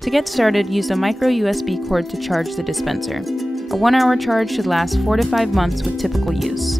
To get started, use a micro USB cord to charge the dispenser. A one hour charge should last 4 to 5 months with typical use.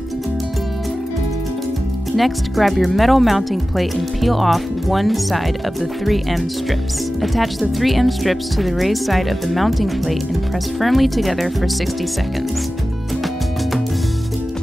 Next, grab your metal mounting plate and peel off one side of the 3M strips. Attach the 3M strips to the raised side of the mounting plate and press firmly together for 60 seconds.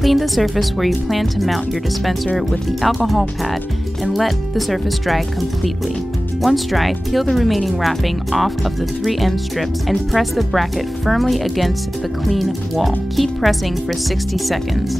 Clean the surface where you plan to mount your dispenser with the alcohol pad and let the surface dry completely. Once dry, peel the remaining wrapping off of the 3M strips and press the bracket firmly against the clean wall. Keep pressing for 60 seconds.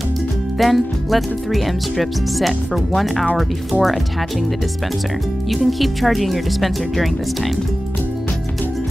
Then, let the 3M strips set for one hour before attaching the dispenser. You can keep charging your dispenser during this time.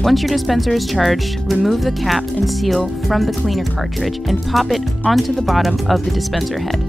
Once your dispenser is charged, remove the cap and seal from the cleaner cartridge and pop it onto the bottom of the dispenser head.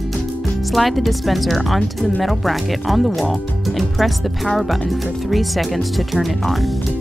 Slide the dispenser onto the metal bracket on the wall and press the power button for 3 seconds to turn it on.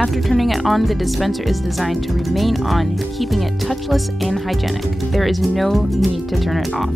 After turning it on, the dispenser is designed to remain on, keeping it touchless and hygienic. There is no need to turn it off.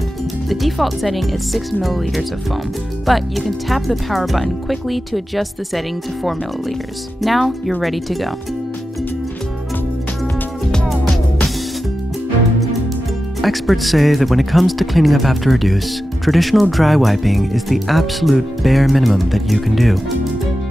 The default setting is 6 milliliters of foam, but you can tap the power button quickly to adjust the setting to 4 milliliters. Now you're ready to go. Experts say that when it comes to cleaning up after a deuce, traditional dry wiping is the absolute bare minimum that you can do.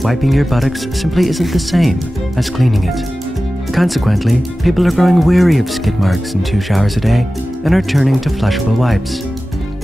Wiping your buttocks simply isn't the same as cleaning it. Consequently, people are growing weary of skid marks in two showers a day and are turning to flushable wipes.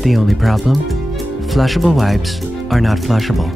The only problem? Flushable wipes are not flushable.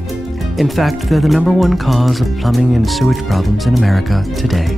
In fact, they're the number one cause of plumbing and sewage problems in America today.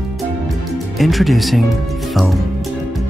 Introducing Fohm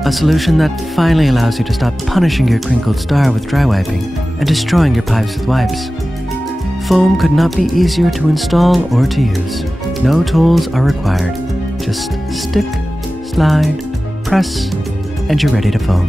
a solution that finally allows you to stop punishing your crinkled star with dry wiping and destroying your pipes with wipes. Fohm could not be easier to install or to use. No tools are required. Just stick, slide, press, and you're ready to foam.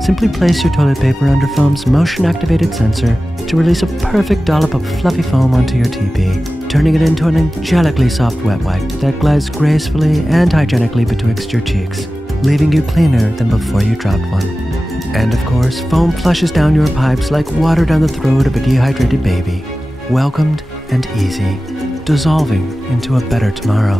Simply place your toilet paper under Fohm's motion-activated sensor to release a perfect dollop of fluffy foam onto your TP, turning it into an angelically soft wet wipe that glides gracefully and hygienically betwixt your cheeks leaving you cleaner than before you dropped one. And of course, Fohm flushes down your pipes like water down the throat of a dehydrated baby, welcomed and easy, dissolving into a better tomorrow.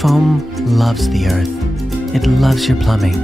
Fohm loves the earth. It loves your plumbing,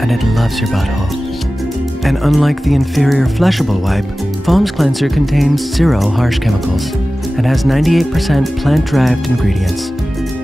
and it loves your butthole. And unlike the inferior flushable wipe, Fohm's cleanser contains zero harsh chemicals and has 98% plant-derived ingredients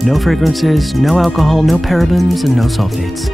no fragrances, no alcohol, no parabens, and no sulfates.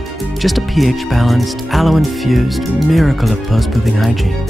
Just a pH balanced, aloe infused miracle of post pooping hygiene.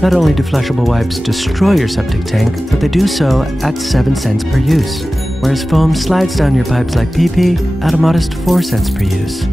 Not only do flushable wipes destroy your septic tank, but they do so at 7 cents per use, whereas Fohm slides down your pipes like pee pee at a modest 4 cents per use.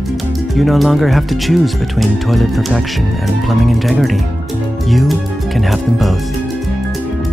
You no longer have to choose between toilet perfection and plumbing integrity. You can have them both.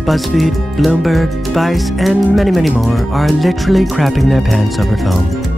BuzzFeed, Bloomberg, Vice, and many, many more are literally crapping their pants over Fohm.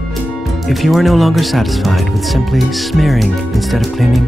If you are no longer satisfied with simply smearing instead of cleaning,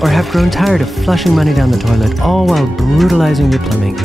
or have grown tired of flushing money down the toilet all while brutalizing your plumbing,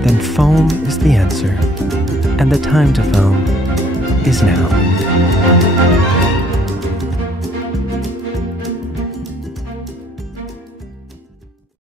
then Fohm is the answer. And the time to foam is now.